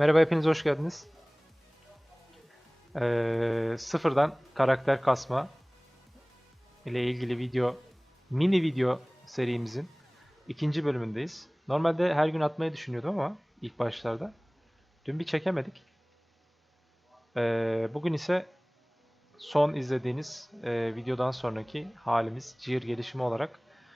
Merhaba hepiniz hoş geldiniz. Ee, sıfırdan karakter kasma ile ilgili video, mini video serimizin ikinci bölümündeyiz. Normalde her gün atmayı düşünüyordum ama ilk başlarda. Dün bir çekemedik. Ee, bugün ise son izlediğiniz e, videodan sonraki halimiz, Gear gelişimi olarak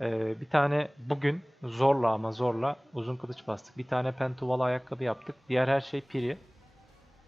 ee, bir tane bugün zorla ama zorla uzun kılıç bastık. Bir tane pentuvalı ayakkabı yaptık. Diğer her şey piri.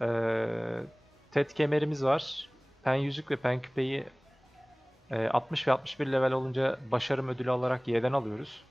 Ee, TED kemerimiz var. Pen yüzük ve pen küpeyi e, 60 ve 61 level olunca başarım ödülü olarak Y'den alıyoruz.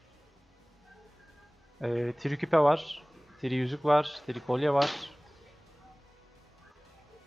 Ee, tri küpe var. Tri yüzük var. Tri kolye var.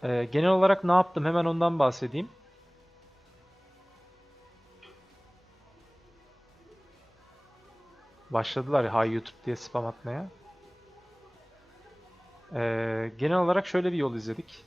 Ee, genel olarak ne yaptım hemen ondan bahsedeyim. Başladılar ya YouTube diye spam atmaya. Ee, genel olarak şöyle bir yol izledik.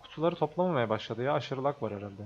Kutuları toplamamaya başladı ya. Aşırı lag var herhalde.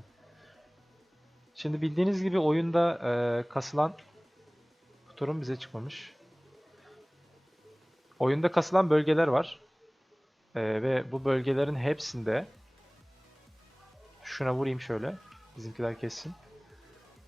Şimdi bildiğiniz gibi oyunda e, kasılan kuturum bize çıkmamış. Oyunda kasılan bölgeler var. Ee, ve bu bölgelerin hepsinde şuna vurayım şöyle. Bizimkiler kessin.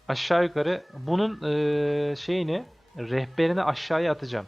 Aşağı yukarı bunun e, şeyini rehberini aşağıya atacağım.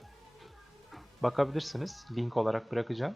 Bakabilirsiniz. Link olarak bırakacağım.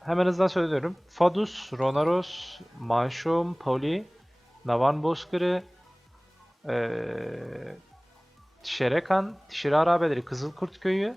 Hemen hızdan söylüyorum. Fadus, Ronaros, Manşum, Poli, Navan Bozkırı, ee, Şerekan, Tişir Arabeleri, Kızılkurt Köyü.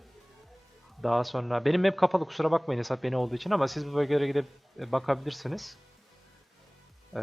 Daha sonra benim map kapalı kusura bakmayın hesap beni olduğu için ama siz bu bölgelere gidip e, bakabilirsiniz. Ee,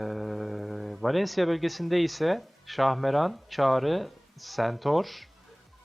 Valencia bölgesinde ise Şahmeran, Çağrı, Sentor,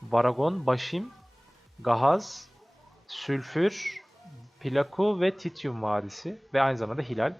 Varagon, Başim, Gahaz, Sülfür, Plaku ve Titium Vadisi ve aynı zamanda Hilal.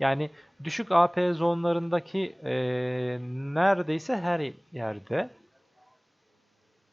Yani düşük AP zonlarındaki eee, neredeyse her yerde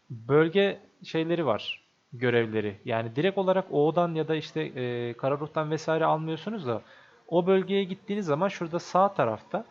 bölge şeyleri var, görevleri. Yani direkt olarak O'dan ya da işte eee Kararuh'tan vesaire almıyorsunuz da o bölgeye gittiğiniz zaman şurada sağ tarafta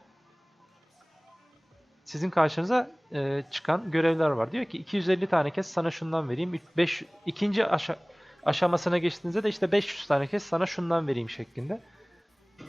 sizin karşınıza e, çıkan görevler var. Diyor ki 250 tane kez sana şundan vereyim. 5 ikinci aşa aşamasına geçtiğinizde de işte 500 tane kez sana şundan vereyim şeklinde.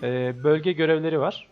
E, bölge görevleri var.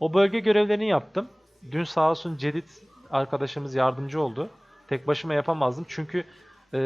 O bölge görevlerini yaptım. Dün sağ olsun Cedit arkadaşımız yardımcı oldu. Tek başıma yapamazdım çünkü e,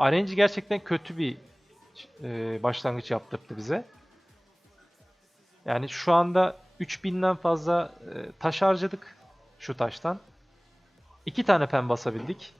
RNG gerçekten kötü bir e, başlangıç yaptırdı bize. Yani şu anda 3000'den fazla e, taş harcadık şu taştan. İki tane pen basabildik.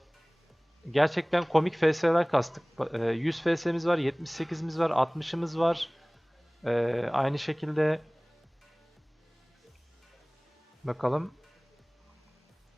Gerçekten komik FS'ler kastık. E, 100 FS'miz var, 78'imiz var, 60'ımız var. E, aynı şekilde bakalım.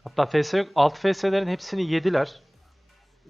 Hatta FS yok. Alt FS'lerin hepsini yediler.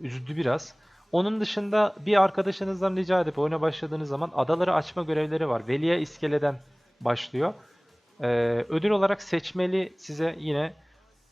Üzdü biraz. Onun dışında bir arkadaşınızdan rica edip oyuna başladığınız zaman adaları açma görevleri var. Veliye iskeleden başlıyor. Ee, ödül olarak seçmeli size yine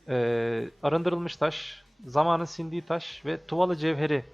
e, arındırılmış taş, zamanın sindiği taş ve tuvalı cevheri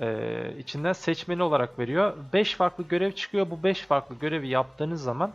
e, içinden seçmeli olarak veriyor. 5 farklı görev çıkıyor. Bu 5 farklı görevi yaptığınız zaman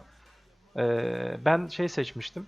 e, ben şey seçmiştim.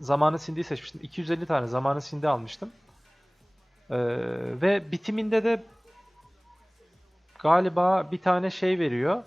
Zamanın sindiği seçmiştim. 250 tane zamanın sindiği almıştım. E, ve bitiminde de galiba bir tane şey veriyor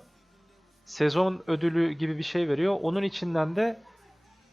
sezon ödülü gibi bir şey veriyor. Onun içinden de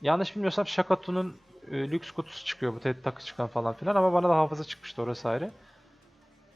yanlış bilmiyorsam Shakatu'nun e, lüks kutusu çıkıyor bu TED takı çıkan falan filan ama bana da hafıza çıkmıştı orası ayrı.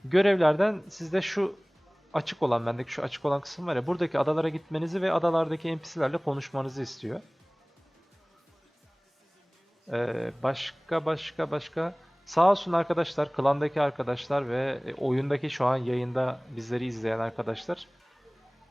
Görevlerden sizde şu açık olan bendeki şu açık olan kısım var ya buradaki adalara gitmenizi ve adalardaki NPC'lerle konuşmanızı istiyor. Ee, başka başka başka sağ olsun arkadaşlar, klandaki arkadaşlar ve e, oyundaki şu an yayında bizleri izleyen arkadaşlar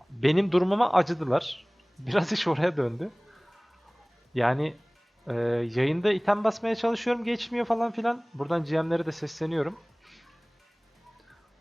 benim durumuma acıdılar. Biraz iş oraya döndü. Yani e, yayında item basmaya çalışıyorum geçmiyor falan filan. Buradan GM'lere de sesleniyorum.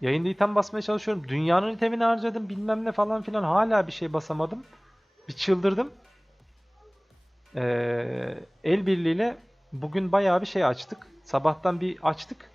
Yayında item basmaya çalışıyorum. Dünyanın itemini harcadım bilmem ne falan filan. Hala bir şey basamadım. Bir çıldırdım. Ee, el birliğiyle bugün bayağı bir şey açtık. Sabahtan bir açtık.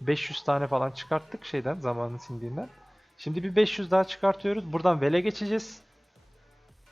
500 tane falan çıkarttık şeyden zamanın sindiğinden. Şimdi bir 500 daha çıkartıyoruz. Buradan Vele geçeceğiz.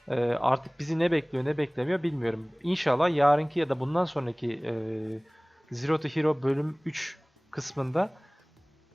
Ee, artık bizi ne bekliyor ne beklemiyor bilmiyorum. İnşallah yarınki ya da bundan sonraki e, Zero to Hero bölüm 3 kısmında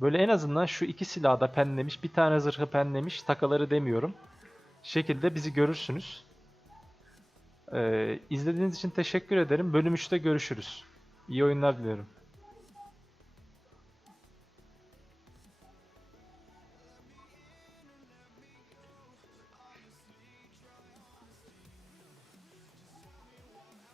Böyle en azından şu iki silahı da penlemiş, bir tane zırhı penlemiş, takaları demiyorum. Şekilde bizi görürsünüz. Ee, izlediğiniz için teşekkür ederim. Bölüm 3'te görüşürüz. İyi oyunlar diliyorum.